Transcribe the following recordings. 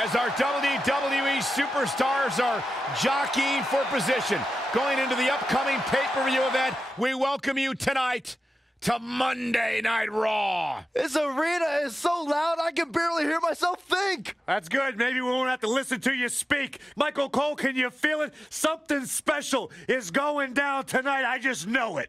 as our WWE superstars are jockeying for position. Going into the upcoming pay-per-view event, we welcome you tonight to Monday Night Raw. This arena is so loud I can barely hear myself think. That's good. Maybe we won't have to listen to you speak. Michael Cole, can you feel it? Something special is going down tonight. I just know it.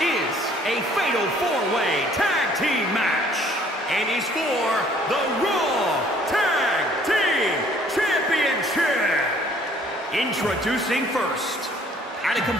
Is a fatal four-way tag team match and is for the Raw Tag Team Championship. Introducing first, at a com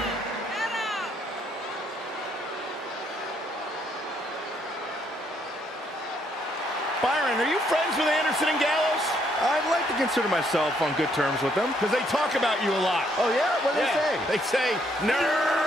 Byron, are you friends with Anderson and Gallows? I'd like to consider myself on good terms with them. Because they talk about you a lot. Oh, yeah? What do Yeah. they say? They say, nerd!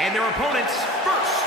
And their opponents first,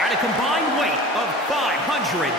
at a combined weight of 505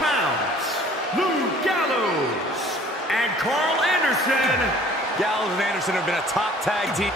pounds, Luke Gallows and Karl Anderson. Gallows and Anderson have been a top tag team.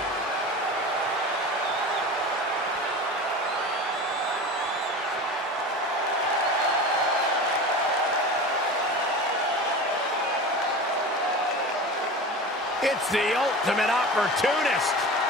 It's the ultimate opportunist.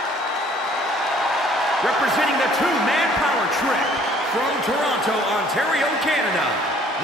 Representing the two-man power trip from Toronto, Ontario, Canada.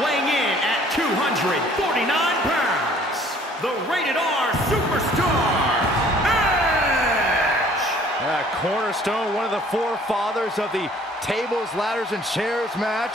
Weighing in at 249 pounds, the Rated R Superstar, Edge! Uh, cornerstone, one of the forefathers of the tables, ladders, and chairs match.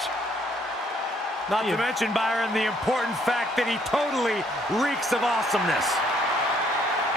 Not to mention, Byron, the important fact that he totally reeks of awesomeness.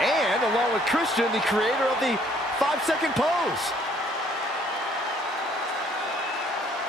And along with Christian, the creator of the five-second pose.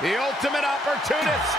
The ultimate opportunist.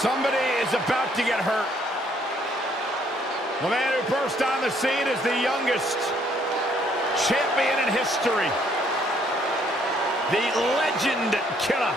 Somebody is about to get hurt. The man who burst on the scene is the youngest champion in history. The legend killer.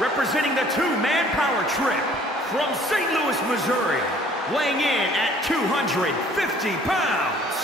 Representing the two-man power trip from St. Louis, Missouri. Weighing in at 250 pounds,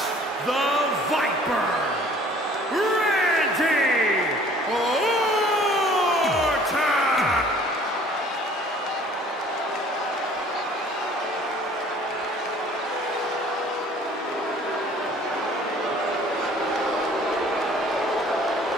the Viper, Randy Orton!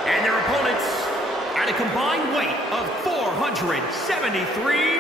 And their opponents at a combined weight of 473 pounds.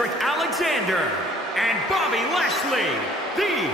Cedric Alexander and Bobby Lashley, the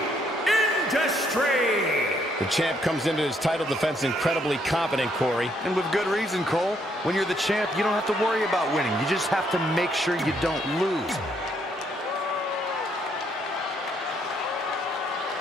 Industry. The champ comes into his title defense incredibly confident, Corey. And with good reason, Cole. When you're the champ, you don't have to worry about winning. You just have to make sure you don't lose.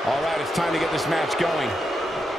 All right, it's time to get this match going.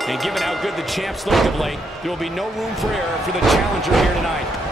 And given how good the champs looked of late, there will be no room for error for the challenger here tonight.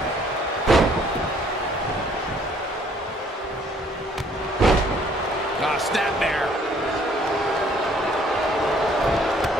There.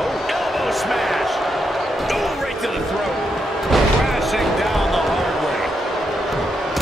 Oh, elbow smash. Oh, right to the throat. Crashing down the hard way.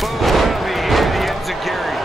Boom, penalty here, the Enziguri.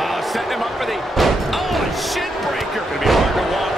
Ah, setting him up for the... Oh, a shin breaker. Gonna be hard to walk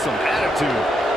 some attitude.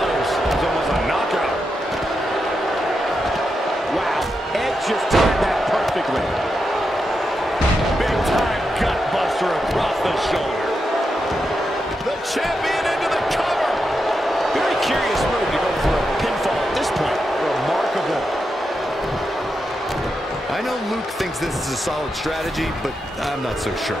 Thinks this is a solid strategy, but I'm not so sure.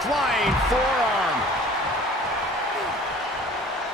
Flying forearm.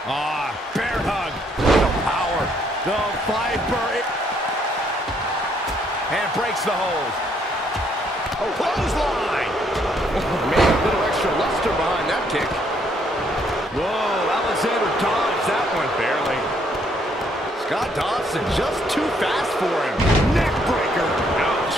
Ah, bear hug. The power. The Viper. And breaks the hold. Oh, clothesline. Man, a little extra luster behind that kick. Whoa, Alexander dodged that one barely. Scott Dawson just too fast for him. Neck breaker. Ouch.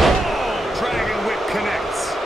Oh, Dragon Whip connects.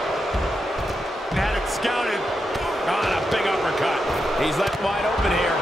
Had it scouted. On a big uppercut. He's left wide open here.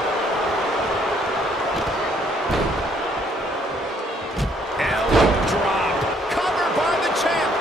Elbow drop. Covered by the champ.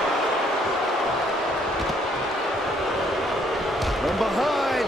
From behind.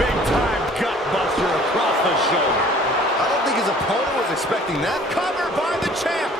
Big time gut buster across the shoulder. I don't think his opponent was expecting that. Cover by the champ.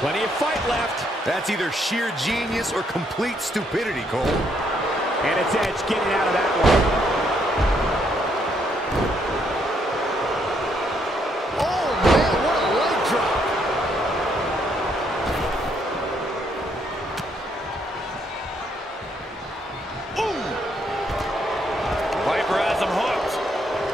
Plenty of fight left. That's either sheer genius or complete stupidity, Cole. And it's Edge getting out of that one.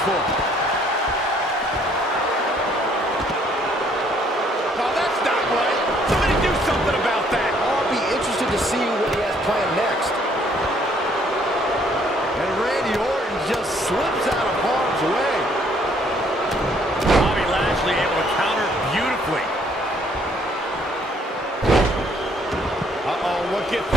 Resourceful.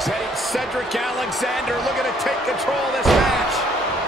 He's heading Cedric Alexander looking to take control of this match.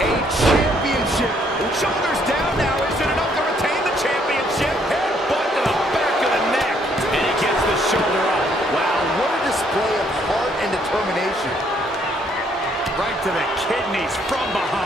A championship. Shoulders down now. Isn't enough to retain the championship. Headbutt to the back of the neck. And he gets the shoulder up. Wow, what a display of heart and determination. Right to the kidneys from behind.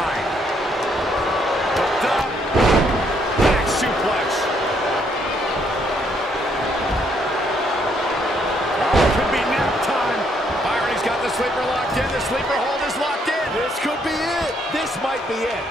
Sleeper hold is locked in. This could be it. This might be it.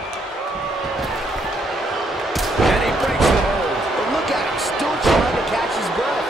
And he breaks the hold. But look at him, still trying to catch his breath.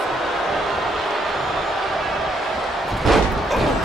Oh.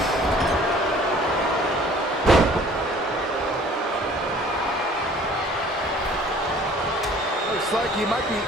Looks like he might be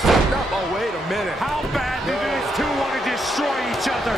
setting up. Oh, wait a minute. How bad do these two want to destroy each other?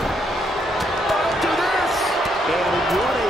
Don't do this! And what a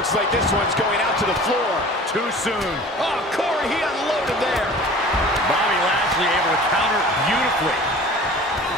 looks like this one's going out to the floor. Too soon. Oh, Corey, he unloaded there. Bobby Lashley able to counter beautifully.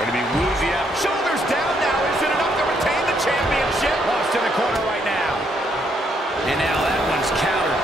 Going to be woozy up. Shoulders down now. Is it enough to retain the championship? Lost in the corner right now. And now that one's countered.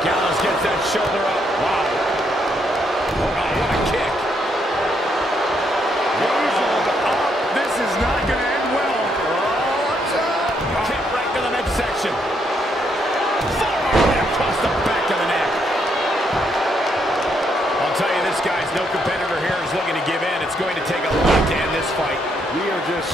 Gallows gets that shoulder up. Wow. Oh, what a kick.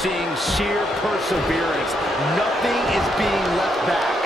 Seeing sheer perseverance. Nothing is being left back.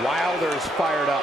Wilder's fired up.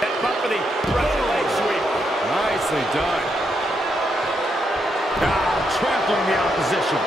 Set up for the Russian leg sweep. Nicely done. Ah, trampling the opposition.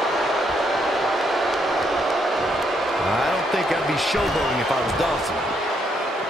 I don't think I'd be showboating if I was Dawson.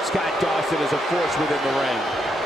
Scott Dawson is a force within the ring.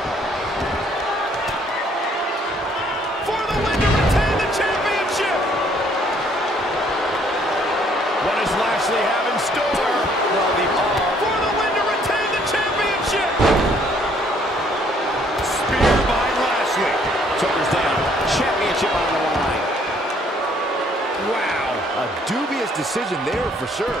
Decision there for sure.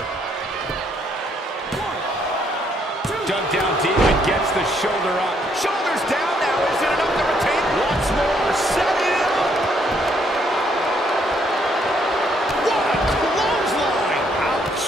Dug down deep and gets the shoulder up. Shoulders down now. Is it enough to retain? Once more. Setting it up. What a clothesline. Ouch.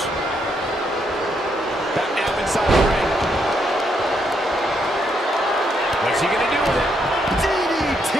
Back now inside the ring. What's he going to do with it? DDT!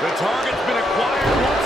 The target's been acquired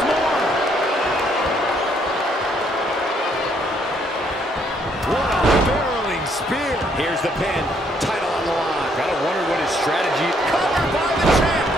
Here's the pin. Title on the line. Gotta wonder what his strategy... Covered by the champ.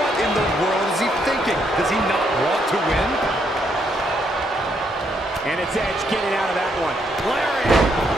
What in the world is he thinking? Does he not want to win? And it's Edge getting out of that one. Lariat.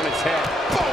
In his head.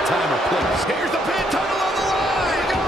at time or place. Here's the pin title on the line. Go!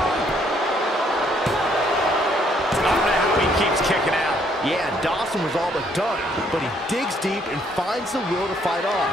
I don't know how he keeps kicking out. Yeah, Dawson was all but done, but he digs deep and finds the will to fight on.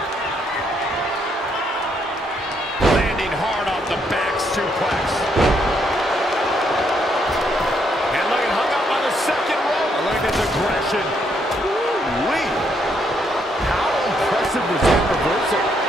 Landing hard off the back suplex. And look at hung up on the second row. Look at his aggression. Woo-wee. How impressive was that reversal?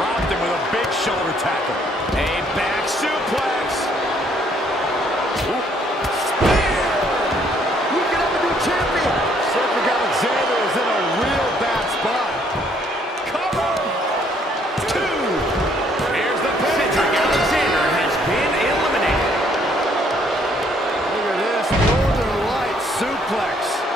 dropped him with a big shoulder tackle. A back suplex. Ooh.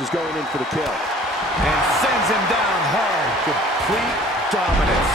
Is going in for the kill. And sends him down hard. Complete dominance.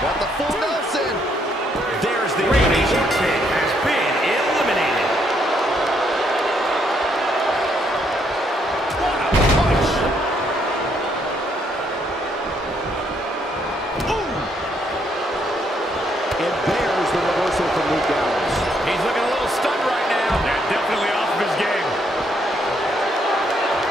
Got the full Nelson.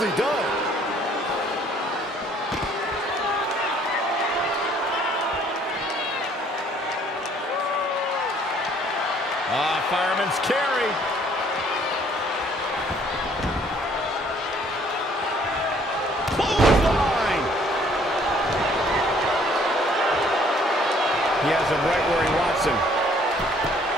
nicely done.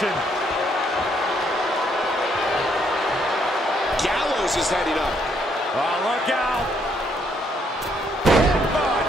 This. Gallows is heading up. Oh, look out. Headbutt.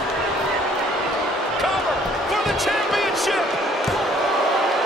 Cover for the championship.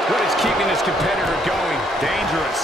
What is keeping this competitor going? Dangerous.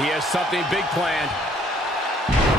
He has something big planned.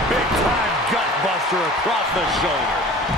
Big time gut buster across the shoulder.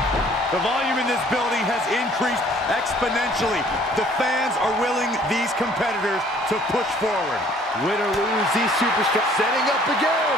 The volume in this building has increased exponentially. The fans are willing these competitors to push forward. Win or lose, these superstars setting up again.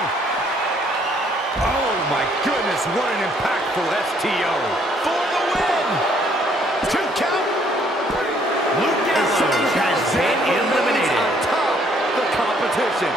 Oh my goodness, what an impactful STO. For the win. Two count. Luke Gallows has been eliminated. On top the competition.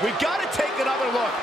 We've got to take another look.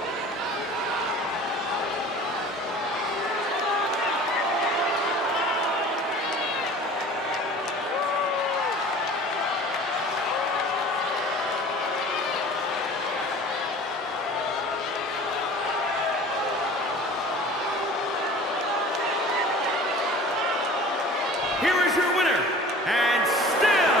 Here is your winner, and still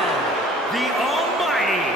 the almighty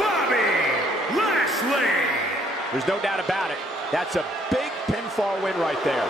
Bobby Lashley. There's no doubt about it. That's a big pinfall win right there.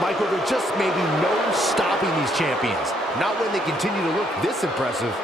Michael, there just may be no stopping these champions. Not when they continue to look this impressive.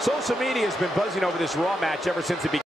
Social media has been buzzing over this Raw match ever since it began.